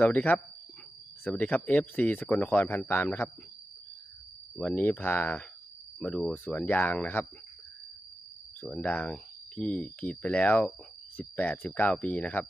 สวัสดีครับ สวัสดีครับ FC สกลนครพันปามนะครับ วันนี้พามาดูสวนยางนะครับ สวนยางที่กรีดไปแล้ว 18 19 ปีนะครับ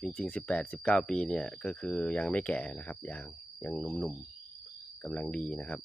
จริง ๆ 18 19 ปีเนี่ยก็คือยังไม่แก่นะครับยางยังหนุ่มๆกำลังดีนะครับ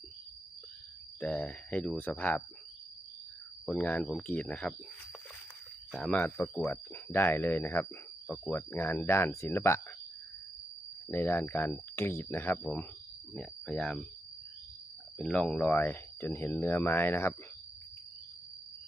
แต่ให้ดูสภาพผลงานผมกรีดนะครับ สามารถประกวดได้เลยนะครับ ประกวดงานด้านศิลปะ ในด้านการกรีดนะครับ ผมเนี่ยพยายามเป็นร่องรอยจนเห็นเนื้อไม้นะครับ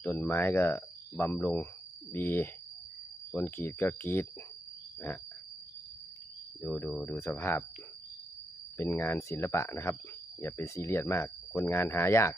ต้นไม้ก็บำรุงดีคนกรีดก็กรีดนะฮะดูดูดูสภาพ เป็นงานศิลปะนะครับ อย่าไปซีเรียสมาก คนงานหายาก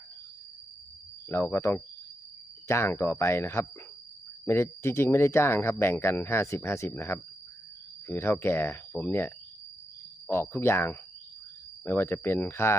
เราก็ต้องจ้างต่อไปนะครับ ไม่ได้จริง ๆ ไม่ได้จ้างครับ แบ่งกันห้าสิบห้าสิบนะครับ คือเท่าแก่ผมเนี่ยออกทุกอย่าง ไม่ว่าจะเป็นค่า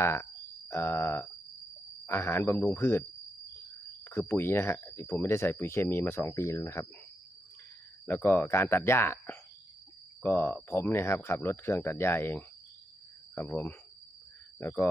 อาหารบำรุงพืช คือปุ๋ยนะฮะที่ผมไม่ได้ใส่ปุ๋ยเคมีมาสองปีแล้วนะครับ แล้วก็การตัดหญ้า ก็ผมเนี่ยครับขับรถเครื่องตัดหญ้าเองครับผม แล้วก็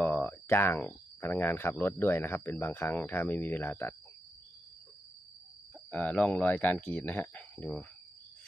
จ้างพนักงานขับรถด้วยนะครับ เป็นบางครั้งถ้าไม่มีเวลาตัด ร่องรอยการกรีดนะฮะ ดู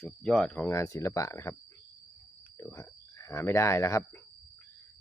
สุดยอดของงานศิลปะนะครับ ดูฮะหาไม่ได้แล้วครับ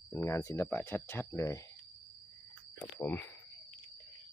เป็นงานศิลปะชัดๆเลยครับผม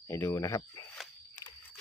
ให้ดูนะครับ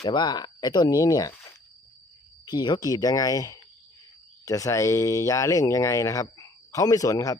แต่ว่าไอ้ต้นนี้เนี่ยพี่เขากรีดยังไง จะใส่ยาเร่งยังไงนะครับเขาไม่สนครับ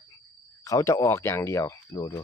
เขาจะออกอย่างเดียว ดูดู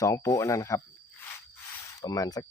สองโปะนั่นนะครับ ประมาณสัก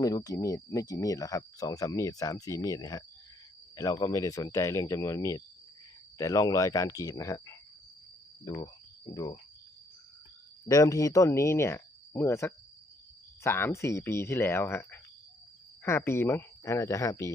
ไม่รู้กี่มีด ไม่กี่มีดหรอกครับสองสามมีดสามสี่มีดนะฮะเราก็ไม่ได้สนใจเรื่องจำนวนมีด แต่ร่องรอยการกรีดนะฮะดูดู เดิมทีต้นนี้เนี่ย เมื่อสักสามสี่ปีที่แล้วฮะห้าปีมั้งน่าจะห้าปี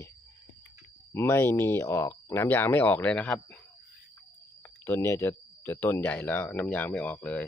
ไม่มีออกน้ำยางไม่ออกเลยนะครับ ต้นเนี้ยจะจะต้นใหญ่แล้ว น้ำยางไม่ออกเลย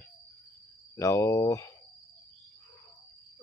แล้ว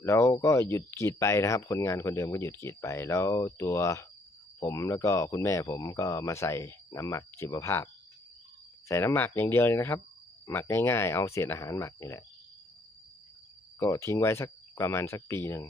แล้วก็หยุดกรีดไปนะครับ คนงานคนเดิมก็หยุดกรีดไป แล้วตัวผมแล้วก็คุณแม่ผมก็มาใส่น้ำหมักชีวภาพ ใส่น้ำหมักอย่างเดียวเลยนะครับ หมักง่ายๆ เอาเศษอาหารหมักนี่แหละ ก็ทิ้งไว้สักประมาณสักปีหนึ่ง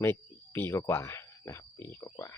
ไม่ปีกว่าๆนะครับ ปีกว่า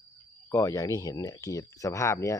ๆก็อย่างที่เห็นเนี่ยกรีดสภาพเนี้ย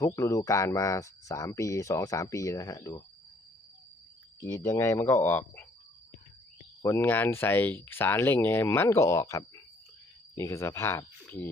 ทุกฤดูกาลมาสามปีสองสามปีแล้วฮะดูกรีดยังไงมันก็ออก คนงานใส่สารเร่งยังไงมันก็ออกครับ นี่คือสภาพที่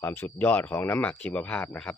ความสุดยอดของน้ำหมักชีวภาพนะครับ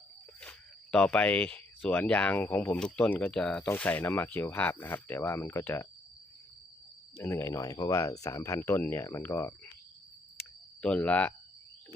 ต่อไปสวนยางของผมทุกต้นก็จะต้องใส่น้ำหมักชีวภาพนะครับ แต่ว่ามันก็จะเหนื่อยหน่อย เพราะว่าสามพันต้นเนี่ยมันก็ต้นละ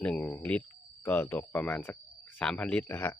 หนึ่งลิตร ก็ตกประมาณสักสามพันลิตรนะฮะ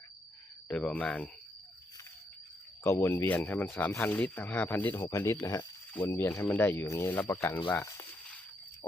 โดยประมาณ ก็วนเวียนให้มันสามพันลิตรห้าพันลิตรหกพันลิตรนะฮะ วนเวียนให้มันได้อยู่อย่างนี้ รับประกันว่า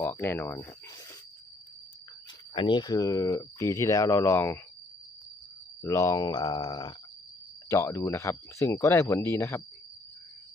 ออกแน่นอนครับ อันนี้คือปีที่แล้วเราลองลองอเจาะดูนะครับ ซึ่งก็ได้ผลดีนะครับ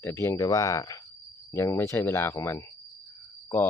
แต่เพียงแต่ว่ายังไม่ใช่เวลาของมัน ก็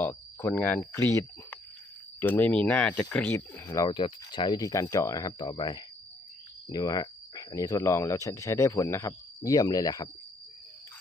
คนงานกรีด จนไม่มีหน้าจะกรีด เราจะใช้วิธีการเจาะนะครับต่อไปดูฮะอันนี้ทดลองแล้วใชใช้ได้ผลนะครับ เยี่ยมเลยแหละครับ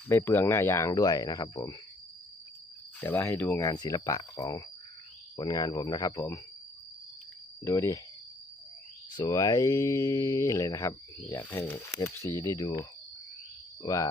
ไม่เปลืองหน้ายางด้วยนะครับ ผม แต่ว่าให้ดูงานศิลปะของผลงานผมนะครับ ผม ดูดิ สวยเลยนะครับ อยากให้ FC ได้ดูว่า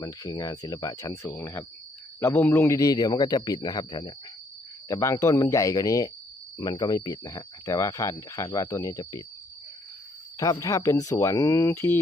มันคืองานศิลปะชั้นสูงนะครับ เราบุมลุงดีๆ เดี๋ยวมันก็จะปิดนะครับแถวเนี้ยแต่บางต้นมันใหญ่กว่านี้ มันก็ไม่ปิดนะฮะ แต่ว่าคาดคาดว่าต้นนี้จะปิด ถ้าถ้าเป็นสวนที่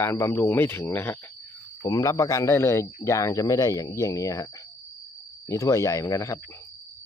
การบำรุงไม่ถึงนะฮะ ผมรับประกันได้เลย ยางจะไม่ได้อย่างเยี่ยงนี้ฮะ นี่ถ้วยใหญ่เหมือนกันนะครับ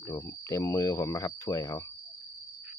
ดูเต็มมือผมนะครับถ้วยเขา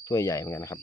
ถ้วยใหญ่เหมือนกันนะครับ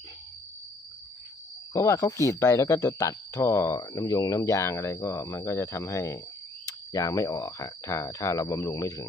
เพราะว่าเขากรีดไปแล้วก็จะตัดท่อน้ำยงน้ำยางอะไรก็ มันก็จะทำให้ยางไม่ออกฮะถ้าถ้าเราบำรุงไม่ถึง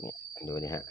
เนี่ยดูนี่ฮะ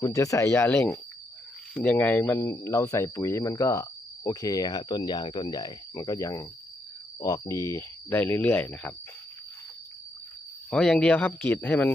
คุณจะใส่ยาเร่ง ยังไงมันเราใส่ปุ๋ยมันก็โอเคฮะต้นยางต้นใหญ่ มันก็ยัง ออกดีได้เรื่อยๆนะครับเพราะอย่างเดียวครับกรีดให้มัน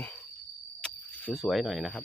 สวยๆหน่อยนะครับ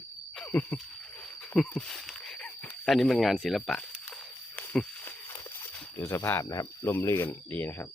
อันนี้มันงานศิลปะ ดูสภาพนะครับร่มรื่นดีนะครับ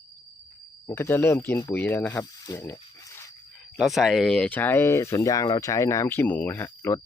มันก็จะเริ่มกินปุ๋ยแล้วนะครับ เนี่ยเนี่ยเราใส่ใช้สวนยางเราใช้น้ำขี้หมูนะฮะลด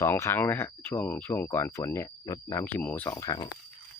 สองครั้งนะฮะช่วงช่วงก่อนฝนเนี่ยลดน้ำขี้หมูสองครั้ง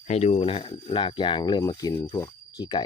ให้ดูนะฮะรากยางเริ่มมากินพวก ขี้ไก่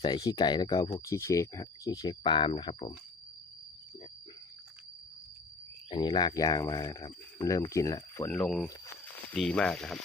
ใส่ขี้ไก่แล้วก็พวกขี้เค้กฮะขี้เค้กปาล์มนะครับ ผม อันนี้รากยางมาครับ เริ่มกินแล้วฝนลงดีมากนะครับ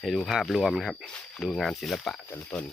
ให้ดูภาพรวมนะครับ ดูงานศิลปะแต่ละต้น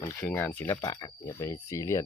มันคืองานศิลปะอย่าไปซีเรียส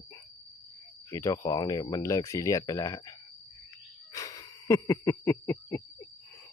คือเจ้าของเนี่ยมันเลิกซีเรียสไปแล้วฮะ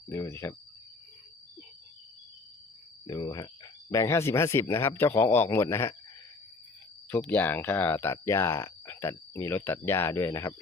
ดูสิครับ ดูฮะ แบ่งห้าสิบห้าสิบนะครับ เจ้าของออกหมดนะฮะทุกอย่างค่าตัดหญ้าตัดมีรถตัดหญ้าด้วยนะครับ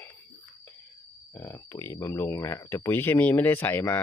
ปุ๋ยบำรุงนะฮะแต่ปุ๋ยเคมีไม่ได้ใส่มา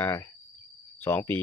สองปี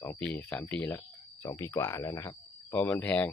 สองปีสามปีแล้วสองปีกว่าแล้วนะครับ เพราะมันแพง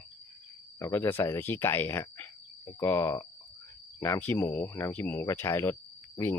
เราก็จะใส่แต่ขี้ไก่ฮะแล้วก็น้ำขี้หมู น้ำขี้หมูก็ใช้รถวิ่ง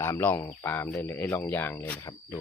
ตามร่องปาล์มได้เลยไอ้ร่องยางเลยนะครับ ดู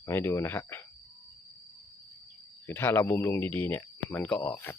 เอาให้ดูนะฮะือถ้าเราบำรุงดีๆเนี่ย มันก็ออกครับ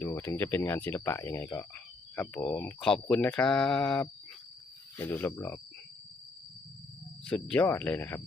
ดูถึงจะเป็นงานศิลปะยังไงก็ ครับผมขอบคุณนะครับมาดูรอบๆ สุดยอดเลยนะครับ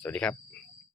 สวัสดีครับ